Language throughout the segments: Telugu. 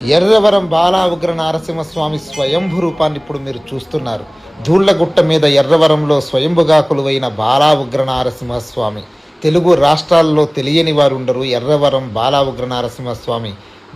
ఎర్రవరం బాలా ఉగ్ర నారసింహస్వామి స్వయంభు రూపాన్ని ఇప్పుడు మీరు చూస్తున్నారు. ధూళ్ళగుట్ట మీద ఎర్రవరంలో స్వయంభుగా కొలువైన బాలా ఉగ్ర నారసింహస్వామి. తెలుగు రాష్ట్రాల్లో తెలియని వారు ఉండరు ఎర్రవరం బాలా ఉగ్ర నారసింహస్వామి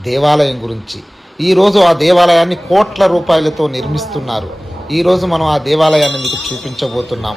దేవాలయం గురించి. ఈరోజు ఆ దేవాలయాన్ని కోట్ల రూపాయలతో నిర్మిస్తున్నారు. ఈరోజు మనం ఆ దేవాలయాన్ని మీకు చూపించబోతున్నాం.